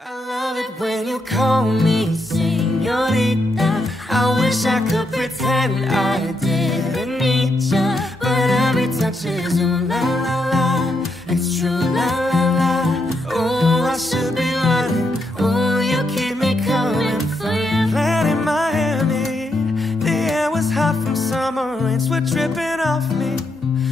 I love it when you call me senorita. I wish I could pretend I didn't need you, but every touch is ooh la la la. It's true la la la. Oh, I should be running. Oh, you keep me coming for you. Planting Miami, the air was hot from summer rains were dripping off me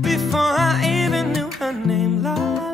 before I even knew her name. La la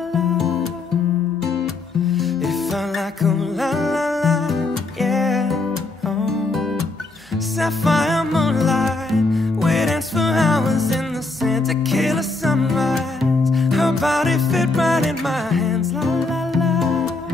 Sapphire moonlight, we danced for hours in the sand, tequila sunrise. Her body fit right in my hands, la la la.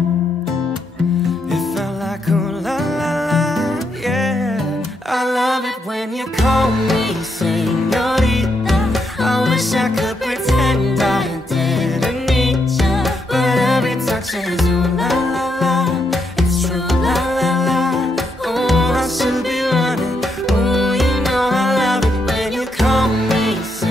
It felt like oh la la la, yeah. I love it when you call me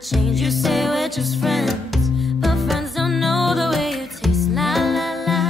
change. You say we're just friends, but friends don't know the way you taste. La la la.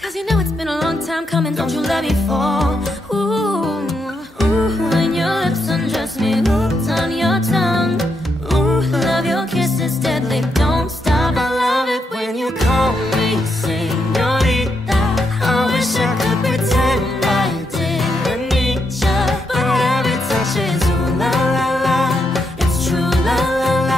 Cause you know it's been a long time coming. Don't you let me fall. Ooh.